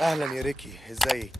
أهلا يا ريكي إزيك؟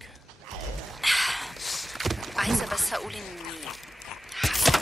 عايزة بس أقول إني حاسة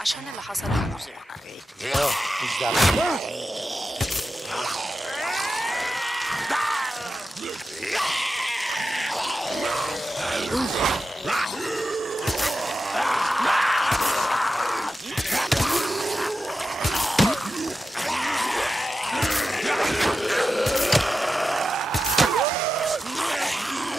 عشان اللي حصل لجوزي آه مش دعوة.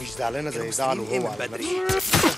مش زعلانه زي كانوا زعله مستنيين هو ايه من على بدري نفسه.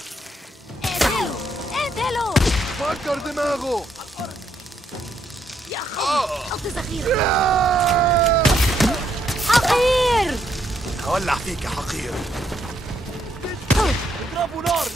اقتله اقتله فكر دماغه حط ذخيرة حقير! هولع فيك يا حقير. اضربوا نار.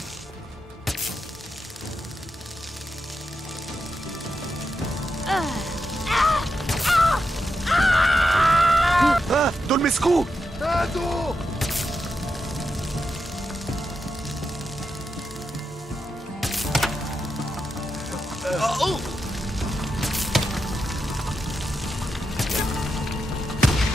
ها دول مسكوه هاتوا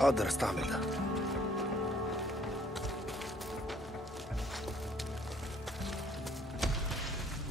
أقدر أستعمل ده.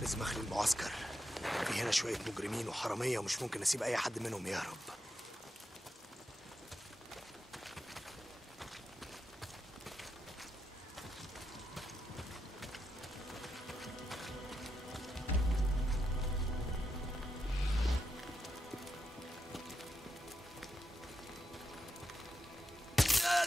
لازم اخلي المعسكر. في هنا شوية مجرمين وحرامية ومش ممكن أسيب أي حد منهم يهرب.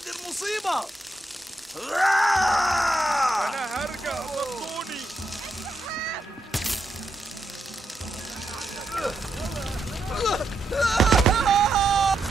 دي المصيبة. أنا هرجع صدقوني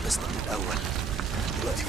خلصنا من الأول دلوقتي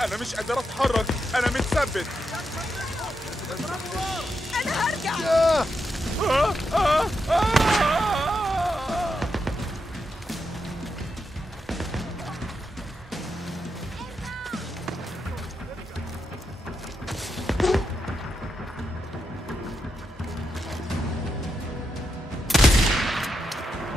أنا مش قادر أتحرك. أنا متثبت. أنا هرجع.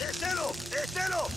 اقتله اقتله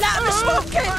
لا مش ممكن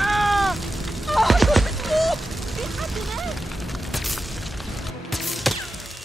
دول مسكوك في حد مات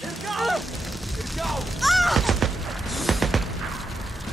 ارجعوا ارجعوا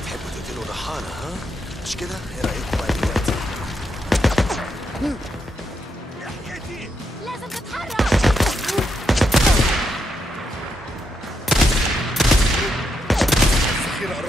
تحبوا تقتلوا الرحالة ها؟ مش كده؟ إيه رأيكم بقى دلوقتي؟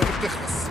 protegernos.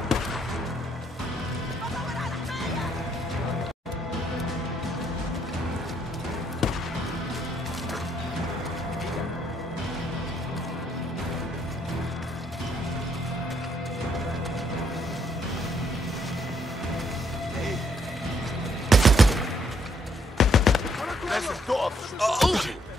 Lass es Dorf! Oh! oh.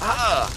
아!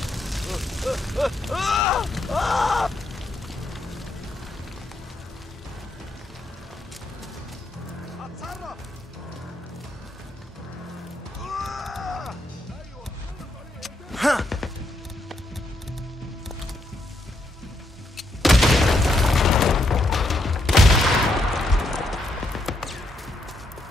아! 아! 아!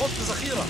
حط ذخيرة.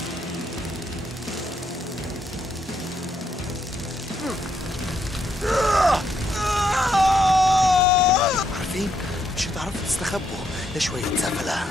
عارفين؟ مش هتعرفوا تستخبوا. ده شوية زفلة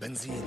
بنزين.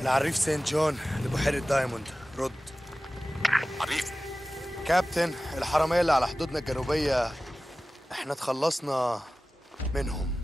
العريف سين جون لبحيرة دايموند. كابتن الحرامية اللي على حدودنا الجنوبية إحنا تخلصنا منهم.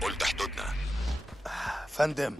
قلت حدودنا. فندم.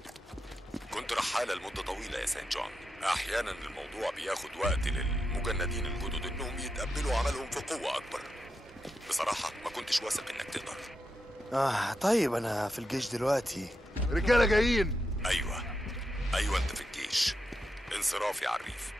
كنت رحالة لمدة طويلة يا سان جون. أحيانا الموضوع بياخد وقت للمجندين الجدد إنهم يتقبلوا عملهم في قوة أكبر. بصراحة ما كنتش واثق إنك تقدر. آه طيب أنا في الجيش دلوقتي. رجالة جايين. أيوة. أيوة أنت في الجيش. انصراف يا عريف.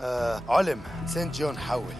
آه علم. سين جون حول.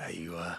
أيوه.